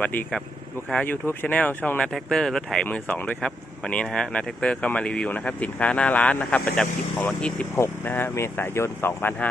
วัสดีกับลูกค้า YouTube Channel ช่องนัทแท็กเตอร์รถไถมือ 2 ด้วยครับ วันนี้นะฮะนัทแท็กเตอร์ก็มารีวิวนะครับสินค้าหน้าร้านนะครับ ประจำคลิปของวันที่ 16 นะฮะเมษายน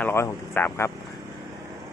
2563 ครับ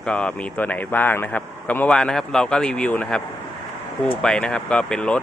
ก็มีตัวไหนบ้างนะครับ ก็เมื่อวานนะครับเราก็รีวิวนะครับ คู่ไปนะครับก็เป็นรถ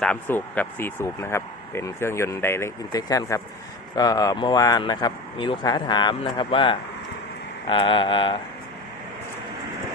สามสูบกับ 4 สูบนะครับ เป็นเครื่องยนต์ Direct Injection ครับ ก็เมื่อวานนะครับมีลูกค้าถามนะครับว่า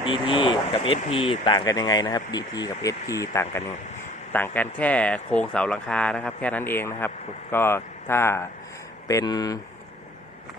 DT กับ SP ต่างกันยังไงนะครับ DT กับ SP ต่างกันยังไงต่างกันแค่โครงเสาหลังคานะครับ แค่นั้นเองนะครับ ก็ถ้าเป็น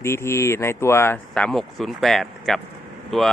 DT ในตัว 3608 กับตัว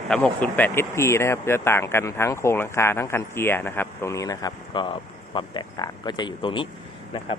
3608 SP นะครับ จะต่างกันทั้งโครงหลังคาทั้งคันเกียร์นะครับ ตรงนี้นะครับ ก็ความแตกต่างก็จะอยู่ตรงนี้นะครับ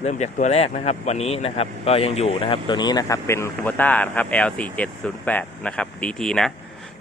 เริ่มจากตัวแรกนะครับ วันนี้นะครับก็ยังอยู่นะครับตัวนี้นะครับเป็น k u b o t a นะครับ L4708 นะครับ DT นะ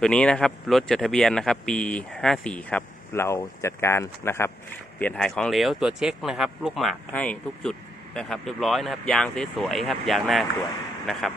ตัวนี้นะครับรถจดทะเบียนนะครับ ปี 54 ครับ เราจัดการนะครับ เปลี่ยนถ่ายของเหลวตัวเช็คนะครับ ลูกหมากให้ทุกจุดนะครับ เรียบร้อยนะครับ ยางสวยๆครับ ยางหน้าสวยนะครับ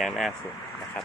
ยางหน้าสวยนะครับ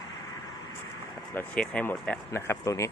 เราเช็คให้หมดแล้วนะครับ ตรงนี้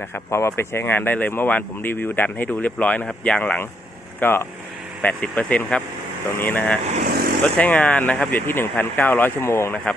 นะครับพอมาไปใช้งานได้เลยเมื่อวานผมรีวิวดันให้ดูเรียบร้อยนะครับ ยางหลังก็ 80%ครับ ตรงนี้นะฮะรถใช้งานนะครับอยู่ที่ 1,900 ชั่วโมงนะครับ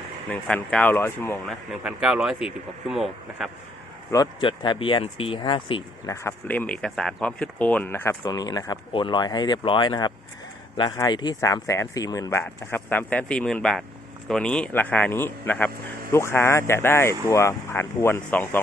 1,900 ชั่วโมงนะ1,946 ชั่วโมงนะครับรถจดทะเบียนปี 54 นะครับ เล่มเอกสารพร้อมชุดโอนนะครับ ตรงนี้นะครับ โอนลอยให้เรียบร้อยนะครับ ราคาอยู่ที่ 340,000 บาทนะครับ 340,000 บาท ตัวนี้ราคานี้นะครับ ลูกค้าจะได้ตัวผ่านทวน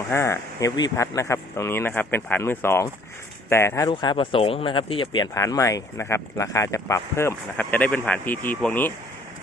225 Heavy Pass นะครับ ตรงนี้นะครับเป็นผ่านมือ 2 แต่ถ้าลูกค้าประสงค์นะครับที่จะเปลี่ยนผ่านใหม่นะครับ ราคาจะปรับเพิ่มนะครับ จะได้เป็นผ่าน PT พวกนี้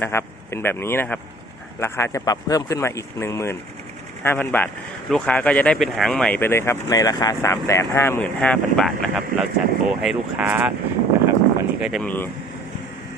นะครับ เป็นแบบนี้นะครับ ราคาจะปรับเพิ่มขึ้นมาอีก 15,000 บาท ลูกค้าก็จะได้เป็นหางใหม่ไปเลยครับ ในราคา 355,000 บาทนะครับ เราจัดโปรให้ลูกค้านะครับ วันนี้ก็จะมี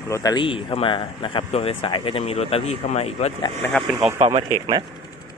โรตารี่เข้ามานะครับตัวสายๆก็จะมีโรตารี่เข้ามาอีกรถใหญ่นะครับ เป็นของฟอร์มาเทคนะ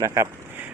นะครับ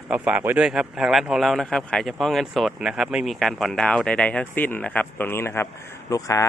ก็ฝากไว้ด้วยครับทางร้านของเรานะครับ ขายเฉพาะเงินสดนะครับ ไม่มีการผ่อนดาวใด ๆ ทั้งสิ้นนะครับ ตรงนี้นะครับ ลูกค้า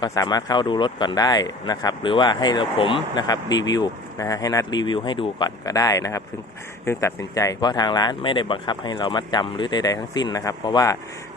ก็สามารถเข้าดูรถก่อนได้นะครับ หรือว่าให้เราผมนะครับรีวิวนะฮะให้นัดรีวิวให้ดูก่อนก็ได้นะครับถึงถึงตัดสินใจ เพราะทางร้านไม่ได้บังคับให้เรามัดจำหรือใด ๆ ทั้งสิ้นนะครับ เพราะว่า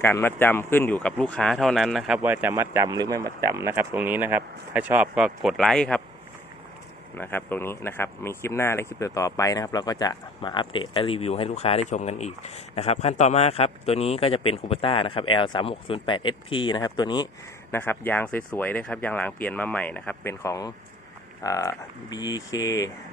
การมัดจำขึ้นอยู่กับลูกค้าเท่านั้นนะครับ ว่าจะมัดจำหรือไม่มัดจำนะครับ ตรงนี้นะครับ ถ้าชอบก็กดไลค์ครับ นะครับ ตรงนี้นะครับ มีคลิปหน้าและคลิปต่อไปนะครับ เราก็จะมาอัปเดตและรีวิวให้ลูกค้าได้ชมกันอีกนะครับ ขั้นต่อมาครับ ตัวนี้ก็จะเป็นคูปต้านะครับ L 3 6 0 8 SP นะครับ ตัวนี้นะครับ ยางสวยๆเลยครับ ยางหลังเปลี่ยนมาใหม่นะครับ เป็นของอ BK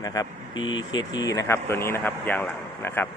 นะครับ BKT นะครับ ตัวนี้นะครับ ยางหลังนะครับ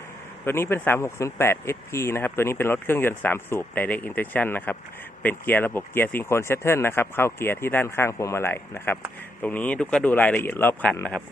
ตัวนี้เป็น 3608 SP นะครับ ตัวนี้เป็นรถเครื่องยนต์ 3 สูบ Direct Injection นะครับ เป็นเกียร์ระบบเกียร์ซิงโครนเชตเทิลนะครับ เข้าเกียร์ที่ด้านข้างพวงมาลัยนะครับ ตรงนี้ดูก็ดูรายละเอียดรอบคันนะครับ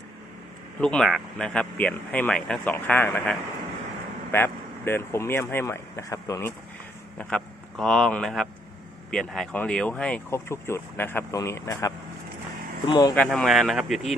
ลูกหมากนะครับ เปลี่ยนให้ใหม่ทั้งสองข้างนะฮะ แป๊บเดินโครเมียมให้ใหม่นะครับ ตัวนี้นะครับกล้องนะครับ เปลี่ยนถ่ายของเหลวให้ครบทุกจุดนะครับ ตรงนี้นะครับ ชั่วโมงการทำงานนะครับ อยู่ที่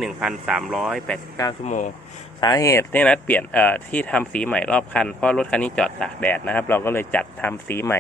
1,389 ชั่วโมง สาเหตุที่นัดเปลี่ยนเอ่อที่ทำสีใหม่รอบคัน เพราะรถคันนี้จอดตากแดดนะครับ เราก็เลยจัดทำสีใหม่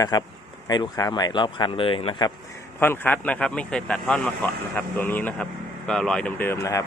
นะครับ ให้ลูกค้าใหม่รอบคันเลยนะครับ ท่อนคัดนะครับ ไม่เคยตัดท่อนมาก่อนนะครับ ตัวนี้นะครับ ก็รอยเดิมๆนะครับ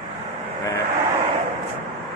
นะฮะ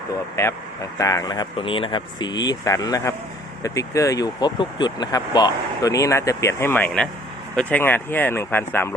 ตัวแป๊บต่างๆนะครับ ตัวนี้นะครับ สีสันนะครับสติกเกอร์อยู่ครบทุกจุดนะครับ เบาะตัวนี้นะจะเปลี่ยนให้ใหม่นะ รถใช้งานที่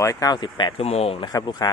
1,398 ชั่วโมงนะครับลูกค้า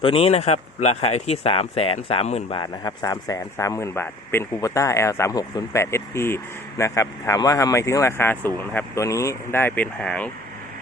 ตัวนี้นะครับราคาอยู่ที่ 3 3 0 0 0 0 บาทนะครับ 3 3 0 0 0 0 บาท เป็นคูปต้า L 3 6 0 8 SP นะครับ ถามว่าทำไมถึงราคาสูงนะครับ ตัวนี้ได้เป็นหาง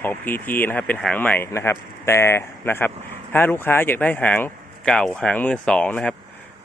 ของ PT นะครับ เป็นหางใหม่นะครับ แต่นะครับ ถ้าลูกค้าอยากได้หางเก่าหางมือสองนะครับ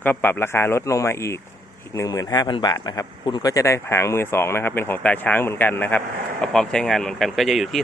ก็ปรับราคาลดลงมาอีก อีก 15,000 บาทนะครับ คุณก็จะได้หางมือสองนะครับ เป็นของตาช้างเหมือนกันนะครับก็พร้อมใช้งานเหมือนกันก็จะอยู่ที่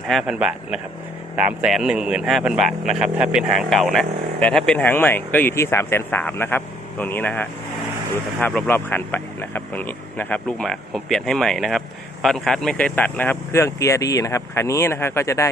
315,000 บาทนะครับ315,000 บาทนะครับ ถ้าเป็นหางเก่านะ แต่ถ้าเป็นหางใหม่ก็อยู่ที่ 303,000นะครับ ตรงนี้นะฮะ ดูสภาพรอบๆคันไปนะครับ ตรงนี้นะครับ ลูกหมาผมเปลี่ยนให้ใหม่นะครับคอนคัตไม่เคยตัดนะครับ เครื่องเกียร์ดีนะครับ คันนี้นะครับก็จะได้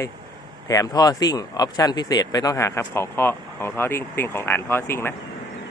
แถมท่อซิ่ง ออปชั่นพิเศษไม่ต้องหาครับ ของข้อของท่อซิ่งซิ่งของอ่านท่อซิ่งนะ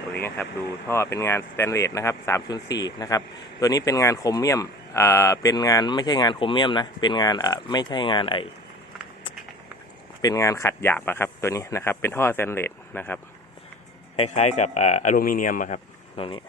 ตัวนี้นะครับดูท่อเป็นงานสแตนเลสนะครับ304นะครับตัวนี้เป็นงานโครเมียมเอ่อเป็นงานไม่ใช่งานโครเมียมนะเป็นงานเอ่อไม่ใช่งานไอเป็นงานขัดหยาบนะครับตัวนี้นะครับเป็นท่อสแตนเลสนะครับคล้ายๆกับอ่ออลูมิเนียมอะครับตรงนี้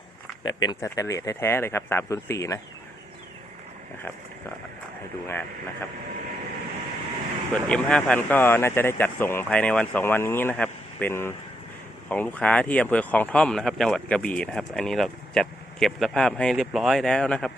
แต่เป็นสแตนเลสแท้ๆเลยครับ304นะนะครับก็ให้ดูงานนะครับ ส่วน M5000 ก็น่าจะได้จัดส่งภายในวัน 2 วันนี้นะครับ เป็น ของลูกค้าที่อำเภอคลองท่อมนะครับ จังหวัดกระบี่นะครับ อันนี้เราจัดเก็บสภาพให้เรียบร้อยแล้วนะครับ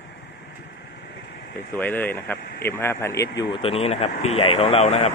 สวยๆเลยนะครับ M5000 SU ตัวนี้นะครับพี่ใหญ่ของเรานะครับ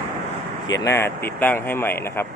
เขียนหน้าติดตั้งให้ใหม่นะครับ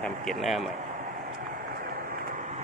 ทำเขียนหน้าใหม่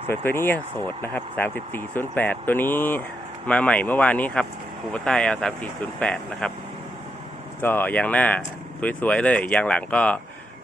ส่วนตัวนี้ยังโสดนะครับ 3408 ตัวนี้มาใหม่เมื่อวานนี้ครับคูปต้า L 3408 นะครับ ก็ยางหน้าสวยๆเลยยางหลังก็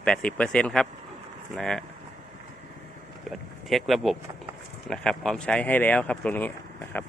80%ครับนะฮะ เช็คระบบนะครับ พร้อมใช้ให้แล้วครับตัวนี้นะครับ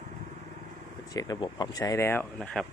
เช็คระบบพร้อมใช้แล้วนะครับ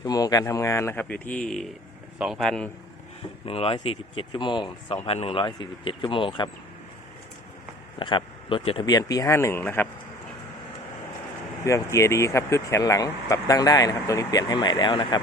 ชั่วโมงการทำงานนะครับอยู่ที่ 2,147 ชั่วโมง 2,147 ชั่วโมงครับนะครับรถจดทะเบียนปี 51 นะครับ เครื่องเกียร์ดีครับ ชุดแขนหลังปรับตั้งได้นะครับ ตัวนี้เปลี่ยนให้ใหม่แล้วนะครับ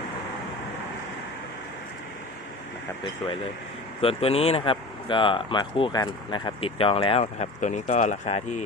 นะครับสวยๆเลย ส่วนตัวนี้นะครับ ก็มาคู่กันนะครับ ติดจองแล้วนะครับ ตัวนี้ก็ราคาที่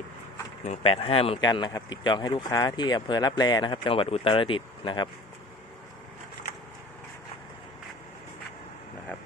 185 เหมือนกันนะครับ ติดจองให้ลูกค้าที่อำเภอรับแลนะครับ จังหวัดอุตรดิตถ์นะครับนะครับ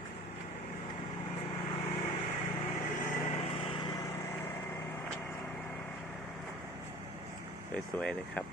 สวยๆเลยครับ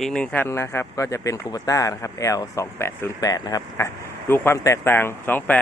อีกหนึ่งคันนะครับก็จะเป็นคูปต้านะครับ L 2 8 0 8นะครับอะ ดูความแตกต่าง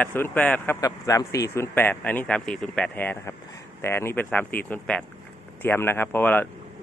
2808 ครับกับ 3408 อันนี้ 3408 แท้นะครับ แต่อันนี้เป็น 3408 เทียมนะครับ เพราะว่า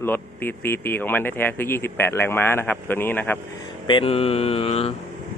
รถตีตีตีของมันแท้ๆคือ 28 แรงม้านะครับ ตัวนี้นะครับ เป็น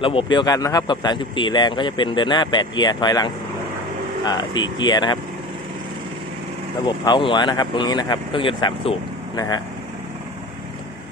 ระบบเดียวกันนะครับ กับ 34 แรงก็จะเป็นเดินหน้า 8 เกียร์ ถอยหลังอ่า4เกียร์นะครับ ระบบเผาหัวนะครับ ตรงนี้นะครับ เครื่องยนต์สามสูบนะฮะ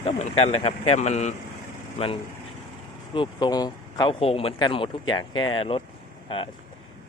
ก็เหมือนกันเลยครับ แค่มันมันรูปทรง เข้าโครงเหมือนกันหมดทุกอย่างแค่ลด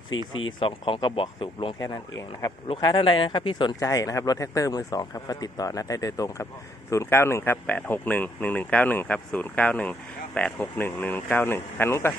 ซีซีสองของกระบอกสูบลงแค่นั้นเองนะครับ ลูกค้าท่านใดนะครับที่สนใจนะครับรถแท็กเตอร์มือสองครับก็ติดต่อนัดได้โดยตรงครับ 091 ครับ 861 1191 ครับ 091 861 1191คันนู้นก็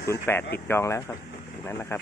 3608 ติดจองแล้วครับถึงนั้นนะครับ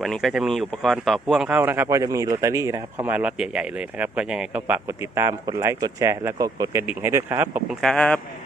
วันนี้ก็จะมีอุปกรณ์ต่อพ่วงเข้านะครับ ก็จะมีโรตารี่นะครับเข้ามาล็อตใหญ่ ๆ เลยนะครับ ก็ยังไงก็ฝากกดติดตามกดไลค์กดแชร์แล้วก็กดกระดิ่งให้ด้วยครับขอบคุณครับ